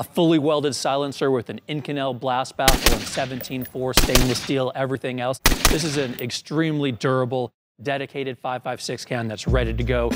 A fully welded silencer with an Inconel blast baffle and 17.4 stainless steel, everything else. This is an extremely durable, dedicated 556 can that's ready to go.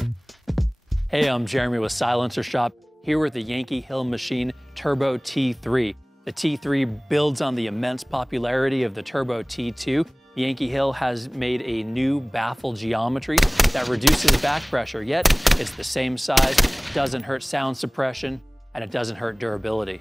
Hey, I'm Jeremy with Silencer Shop, here with the Yankee Hill Machine Turbo T3. The T3 builds on the immense popularity of the Turbo T2. Yankee Hill has made a new baffle geometry that reduces back pressure, yet it's the same size, doesn't hurt sound suppression, and it doesn't hurt durability.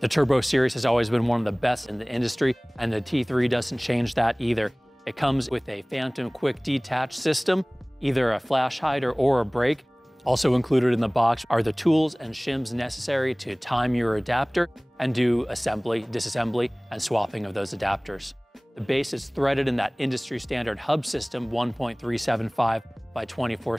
The Turbo series has always been one of the best in the industry, and the T3 doesn't change that either. It comes with a Phantom Quick Detach system, either a flash hider or a brake. Also included in the box are the tools and shims necessary to time your adapter and do assembly, disassembly, and swapping of those adapters. The base is threaded in that industry standard hub system 1.375 by 24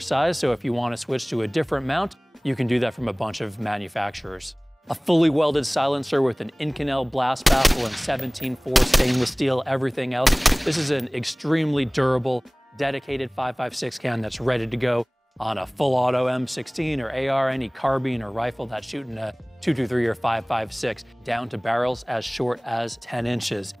size, so if you want to switch to a different mount, you can do that from a bunch of manufacturers. A fully welded silencer with an Inconel blast baffle and 17-4 stainless steel, everything else. This is an extremely durable, dedicated 5.56 can that's ready to go on a full auto M16 or AR, any carbine or rifle that's shooting a 223 or 556, down to barrels as short as 10 inches.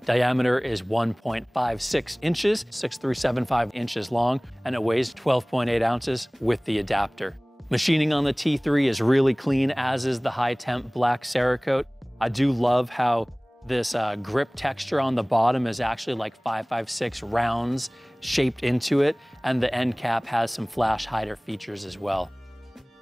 Diameter is 1.56 inches, 6375 inches long, and it weighs 12.8 ounces with the adapter. Machining on the T3 is really clean, as is the high temp black Cerakote. I do love how this uh, grip texture on the bottom is actually like 556 rounds shaped into it, and the end cap has some flash hider features as well.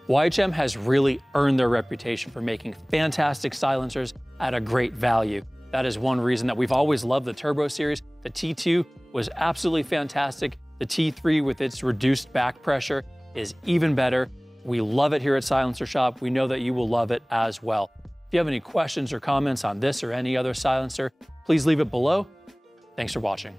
YHM has really earned their reputation for making fantastic silencers at a great value. That is one reason that we've always loved the Turbo series. The T2 was absolutely fantastic. The T3 with its reduced back pressure is even better. We love it here at Silencer Shop. We know that you will love it as well. If you have any questions or comments on this or any other silencer, please leave it below. Thanks for watching.